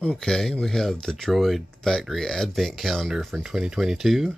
Okay, we have the Droid Factory Advent Calendar from 2022.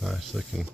Nice looking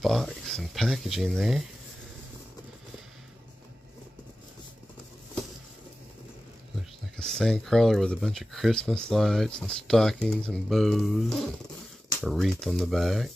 box and packaging there. Looks like a sandcrawler with a bunch of Christmas lights and stockings and bows. And a wreath on the back.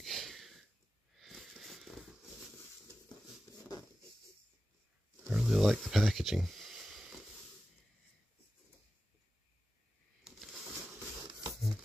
I really like the packaging.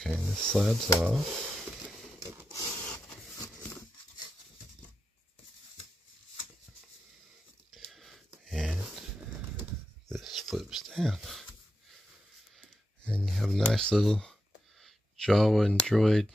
Okay, this slides off. And this flips down. And you have a nice little Jawa and Droid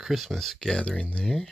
Christmas gathering there.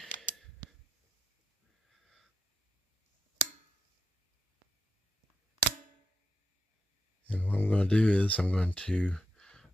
And what I'm going to do is I'm going to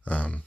um,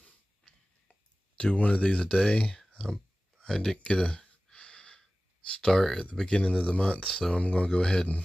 do one of these a day. Um, I didn't get a start at the beginning of the month, so I'm going to go ahead and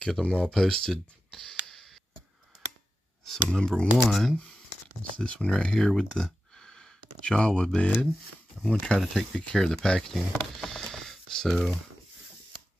get them all posted. So number one is this one right here with the Jawa bed. I'm going to try to take good care of the packaging. So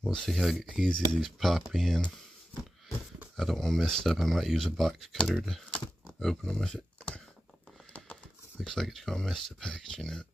we'll see how easy these pop in. I don't want to mess it up. I might use a box cutter to open them with it. Looks like it's going to mess the packaging up.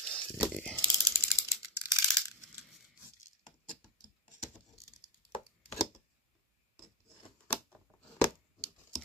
see.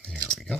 There we go.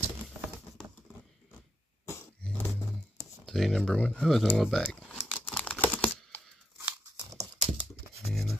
And day number one. Oh, it's on the back.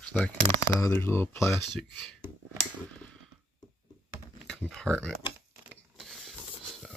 Looks like inside uh, there's a little plastic compartment. So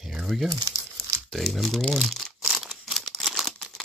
here we go. Day number one.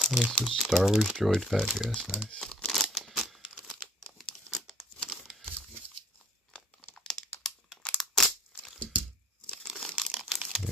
Oh, this is Star Wars Droid Factory. That's nice.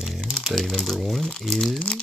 And day number one is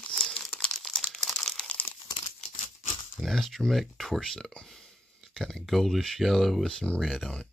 an astromech torso kind of goldish yellow with some red on it.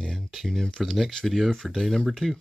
And tune in for the next video for day number two.